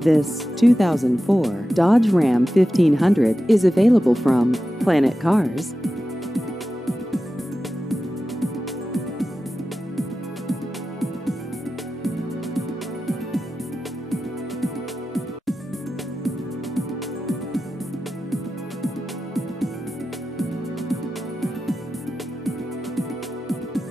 This 2004 Dodge Ram 1500 is available from Planet Cars.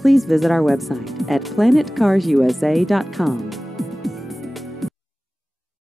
Please visit our website at planetcarsusa.com.